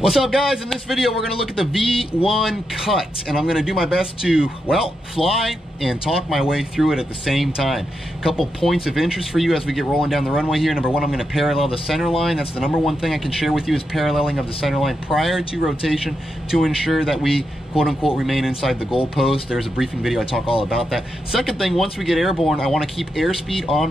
What's up guys? In this video we're going to look at the V1 cut and I'm going to do my best to, well, fly and talk my way through it at the same time. A couple points of interest for you as we get rolling down the runway here. Number one, I'm going to parallel the center line. That's the number one thing I can share with you is paralleling of the center line prior to rotation to ensure that we quote unquote remain inside the goalpost. There's a briefing video, I talk all about that. Second thing, once we get airborne, I want to keep airspeed on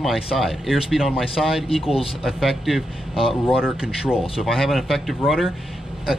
my side. Airspeed on my side equals effective uh, rudder control. So if I have an effective rudder,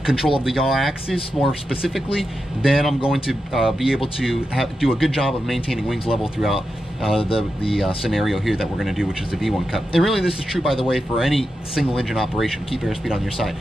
control of the yaw axis more specifically, then I'm going to uh, be able to have, do a good job of maintaining wings level throughout uh, the, the uh, scenario here that we're going to do, which is the V1 cut. And really this is true, by the way, for any single engine operation. Keep airspeed on your side.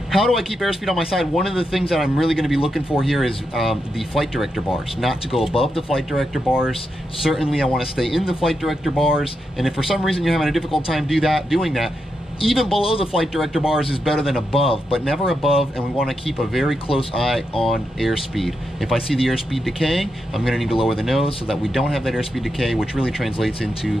How do I keep airspeed on my side? One of the things that I'm really going to be looking for here is um, the flight director bars, not to go above the flight director bars. Certainly I want to stay in the flight director bars. And if for some reason you're having a difficult time do that, doing that, even below the flight director bars is better than above, but never above, and we want to keep a very close eye on airspeed. If I see the airspeed decaying, I'm going to need to lower the nose so that we don't have that airspeed decay, which really translates into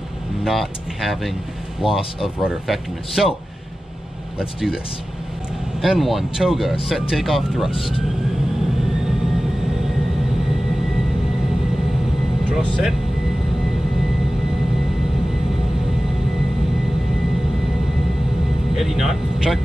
not having loss of rudder effectiveness. So, let's do this. N1, toga, set takeoff thrust. Draw set. Ready not. Check.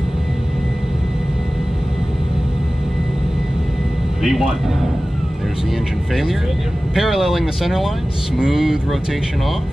V1. There's the engine failure. Failure. Paralleling the center line, smooth rotation off.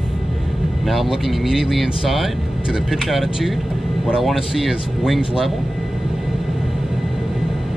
Now I'm looking immediately inside to the pitch attitude. What I want to see is wings level.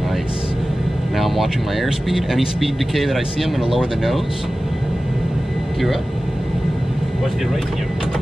Nice. Now I'm watching my airspeed. Any speed decay that I see, I'm going to lower the nose. Gear up. What's the rate here?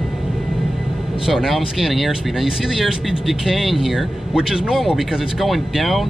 So now I'm scanning airspeed. Now you see the airspeed's decaying here, which is normal because it's going down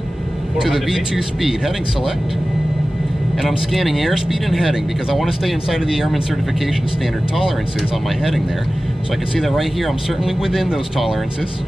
to the V2 speed. Heading select. And I'm scanning airspeed and heading because I want to stay inside of the Airman Certification standard tolerances on my heading there. So I can see that right here, I'm certainly within those tolerances.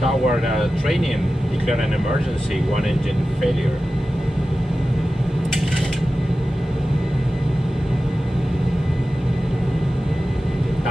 Tower uh, training declare an emergency, one engine failure.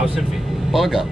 Thousand feet. Bug up.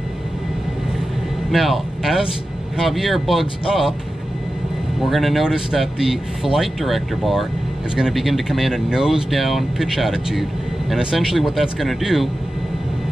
Now, as Javier bugs up, we're going to notice that the flight director bar is going to begin to command a nose down pitch attitude. And essentially what that's going to do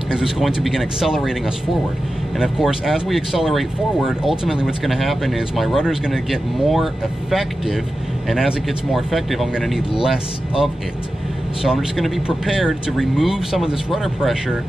is it's going to begin accelerating us forward. And of course, as we accelerate forward, ultimately what's going to happen is my rudder is going to get more effective. And as it gets more effective, I'm going to need less of it. So I'm just going to be prepared to remove some of this rudder pressure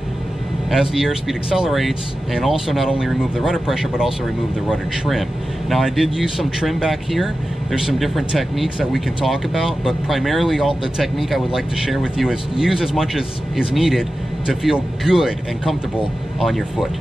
as the airspeed accelerates and also not only remove the rudder pressure but also remove the rudder trim. Now I did use some trim back here. There's some different techniques that we can talk about but primarily all the technique I would like to share with you is use as much as is needed to feel good and comfortable on your foot.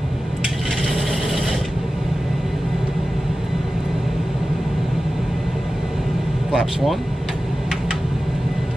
Flaps one,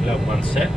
Love one set.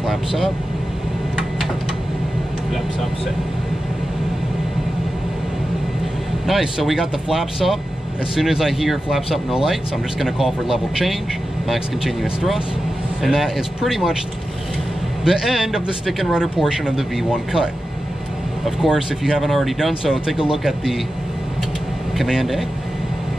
flaps up, Flaps up set. Nice, so we got the flaps up. As soon as I hear flaps up, no lights, I'm just gonna call for level change, max continuous thrust. And that is pretty much the end of the stick and rudder portion of the V1 cut. Of course, if you haven't already done so, take a look at the Command A.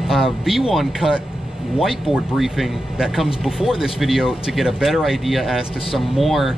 Uh, V1 cut whiteboard briefing that comes before this video to get a better idea as to some more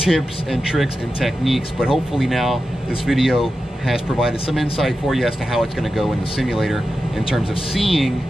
tips and tricks and techniques. But hopefully now this video has provided some insight for you as to how it's going to go in the simulator in terms of seeing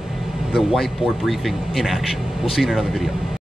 the whiteboard briefing in action. We'll see you in another video.